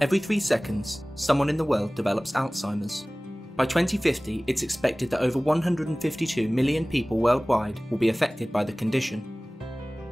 Every three seconds, someone in the world develops Alzheimer's. By 2050, it's expected that over 152 million people worldwide will be affected by the condition.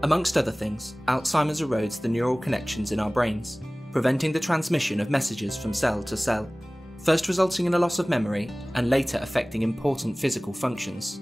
Amongst other things, Alzheimer's erodes the neural connections in our brains, preventing the transmission of messages from cell to cell, first resulting in a loss of memory and later affecting important physical functions.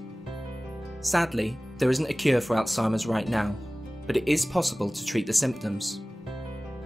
Sadly, there isn't a cure for Alzheimer's right now, but it is possible to treat the symptoms.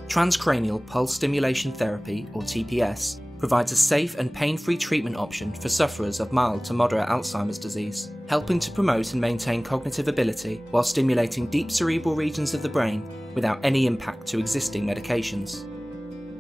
Transcranial pulse stimulation therapy, or TPS, provides a safe and pain-free treatment option for sufferers of mild to moderate Alzheimer's disease, helping to promote and maintain cognitive ability while stimulating deep cerebral regions of the brain without any impact to existing medications.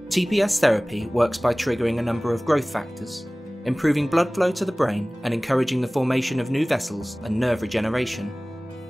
TPS therapy works by triggering a number of growth factors, improving blood flow to the brain and encouraging the formation of new vessels and nerve regeneration.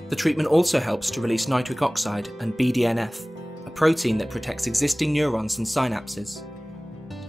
The treatment also helps to release nitric oxide and BDNF, protein that protects existing neurons and synapses.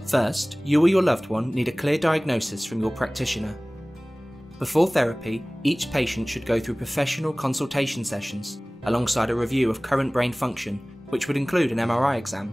First, you or your loved one need a clear diagnosis from your practitioner. Before therapy, each patient should go through professional consultation sessions alongside a review of current brain function, which would include an MRI exam.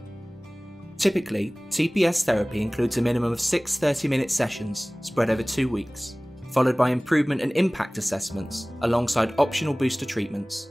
Typically, TPS therapy includes a minimum of six 30 minute sessions spread over two weeks, followed by improvement and impact assessments alongside optional booster treatments.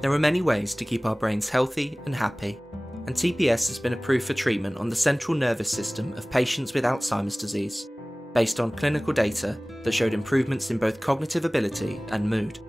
There are many ways to keep our brains healthy and happy, and TPS has been approved for treatment on the central nervous system of patients with Alzheimer's disease, based on clinical data that showed improvements in both cognitive ability and mood.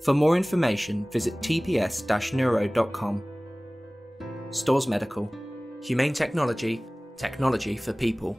For more information, visit tps-neuro.com. Storz Medical. Humane technology, technology for people.